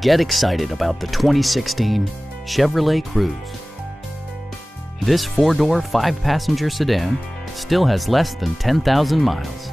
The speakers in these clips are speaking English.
Get excited about the 2016 Chevrolet Cruze. This four-door, five-passenger sedan still has less than 10,000 miles.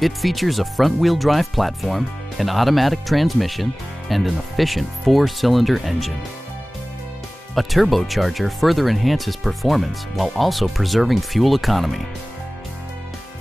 It features a front-wheel drive platform, an automatic transmission, and an efficient four-cylinder engine. A turbocharger further enhances performance while also preserving fuel economy.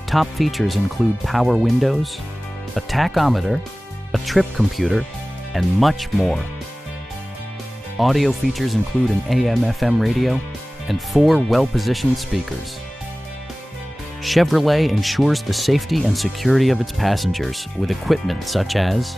Top features include power windows, a tachometer, a trip computer, and much more. Audio features include an AM-FM radio and four well-positioned speakers. Chevrolet ensures the safety and security of its passengers with equipment such as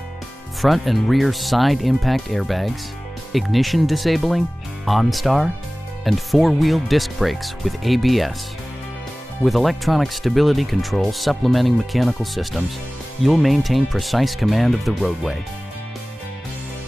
front and rear side impact airbags, ignition disabling, OnStar, and four-wheel disc brakes with ABS. With electronic stability control supplementing mechanical systems, you'll maintain precise command of the roadway.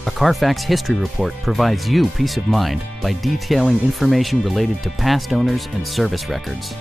A Carfax history report provides you peace of mind by detailing information related to past owners and service records.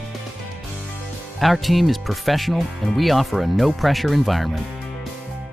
Our team is professional and we offer a no-pressure environment.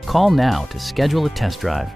Call now to schedule a test drive